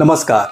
नमस्कार.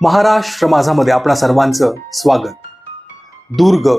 महाराष्ट्र माझामध्ये आपणा सर्वांचं स्वागत. दुर्ग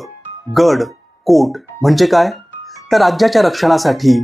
गड कोट म्हणजे काय? तर राज्याच्या रक्षणासाठी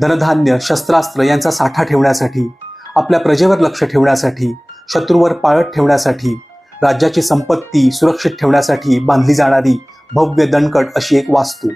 धनधान्य शस्त्रास्त्र यांचा साठा ठेवण्यासाठी आपल्या प्रजेवर लक्ष ठेवण्यासाठी शत्रूवर पाळत ठेवण्यासाठी राज्याची संपत्ती सुरक्षित ठेवण्यासाठी बांधली जाणारी भव्य दणकट अशी एक वास्तू.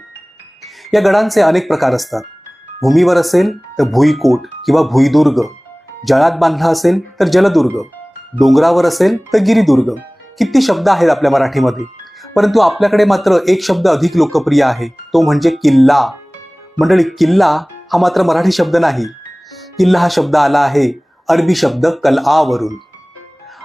या गडांचे अनेक प्रकार असतात. भूमीवर असेल तर भुईकोट किंवा भुईदुर्ग. जळात बांधला असेल तर जलदुर्ग. डोंगरावर असेल तर गिरिदुर्ग. किती शब्द आहेत आपल्या मराठीमध्ये? परंतु आपल्याकडे मात्र एक शब्द अधिक लोकप्रिय आहे. तो म्हणजे किल्ला. मंडळी किल्ला हा मात्र मराठी शब्द नाही. किल्ला हा शब्द आला आहे अरबी शब्द कलआवरून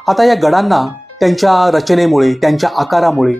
आता या गडांना त्यांच्या रचनेमुळे त्यांच्या आकारामुळे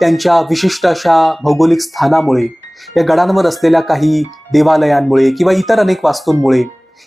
त्यांच्या विशिष्ट अशा भौगोलिक स्थानामुळे या गडांवर असलेल्या काही देवालयांमुळे किंवा इतर अनेक वास्तूंमुळे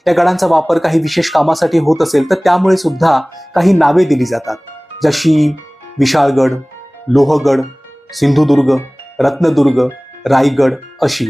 या गडांचा वापर काही विशेष कामासाठी होत असेल तर त्यामुळे सुद्धा काही नावे दिली जातात. जशी विशाळगड लोहगड सिंधुदुर्ग रत्नदुर्ग रायगड अशी.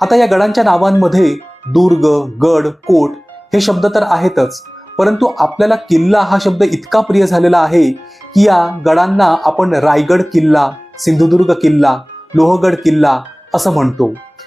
आता या गडांच्या नावांमध्ये दुर्ग गड कोट हे शब्द तर आहेतच परंतु आपल्याला किल्ला हा शब्द इतका प्रिय झालेला आहे की या गडांना आपण रायगड किल्ला सिंधुदुर्ग किल्ला लोहगड किल्ला असं म्हणतो.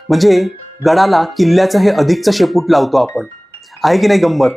म्हणजे गडाला किल्ल्याचं हे अधिकचं शेपूट लावतो आपण. आहे की नाही गंमत?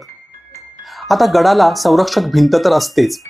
आता गडाला संरक्षक भिंत तर असतेच.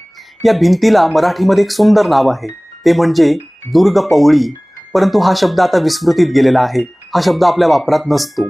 या भिंतीला मराठीमध्ये एक सुंदर नाव आहे. ते म्हणजे दुर्ग पवळी. परंतु हा शब्द आता विस्मृतीत गेलेला आहे. हा शब्द आपल्या वापरात नसतो.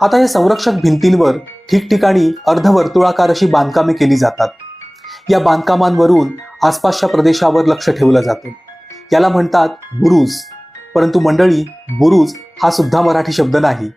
आता या संरक्षक भिंतींवर ठिकठिकाणी अर्धवर्तुळाकार अशी बांधकामे केली जातात. या बांधकामांवरून आसपासच्या प्रदेशावर लक्ष ठेवलं जातं. याला म्हणतात बुरुज. परंतु मंडळी बुरुज हा सुद्धा मराठी शब्द नाही.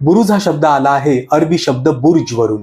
बुरुज हा शब्द आला आहे अरबी शब्द बुर्जवरून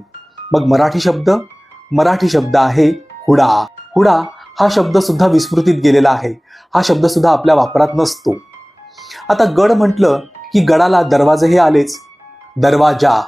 मग मराठी शब्द? मराठी शब्द आहे हुडा. हुडा हा शब्द सुद्धा विस्मृतीत गेलेला आहे. हा शब्द सुद्धा आपल्या वापरात नसतो. आता गड म्हटलं की गडाला दरवाजेही आलेच. दरवाजा.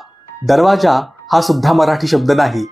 दरवाजा हा सुद्धा मराठी शब्द नाही.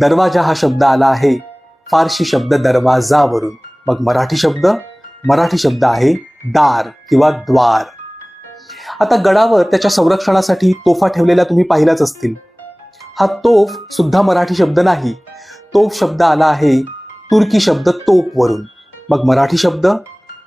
दरवाजा हा शब्द आला आहे फारशी शब्द दरवाजावरून. मग मराठी शब्द? मराठी शब्द आहे दार किंवा द्वार. आता गडावर त्याच्या संरक्षणासाठी तोफा ठेवलेल्या तुम्ही पाहिल्याच असतील. हा तोफ सुद्धा मराठी शब्द नाही. तोफ शब्द आला आहे तुर्की शब्द तोफवरून. मग मराठी शब्द?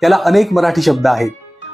त्याला अनेक मराठी शब्द आहेत.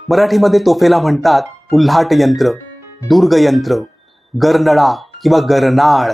मराठीमध्ये तोफेला म्हणतात उल्हाट यंत्र दुर्गयंत्र गरनळा किंवा गरनाळ.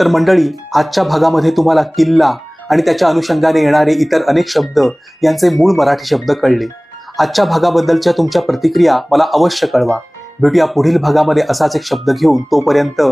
तर मंडळी आजच्या भागामध्ये तुम्हाला किल्ला आणि त्याच्या अनुषंगाने येणारे इतर अनेक शब्द यांचे मूळ मराठी शब्द कळले. आजच्या भागाबद्दलच्या तुमच्या प्रतिक्रिया मला अवश्य कळवा. भेटूया पुढील भागामध्ये असाच एक शब्द घेऊन तोपर्यंत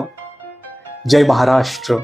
जय महाराष्ट्र.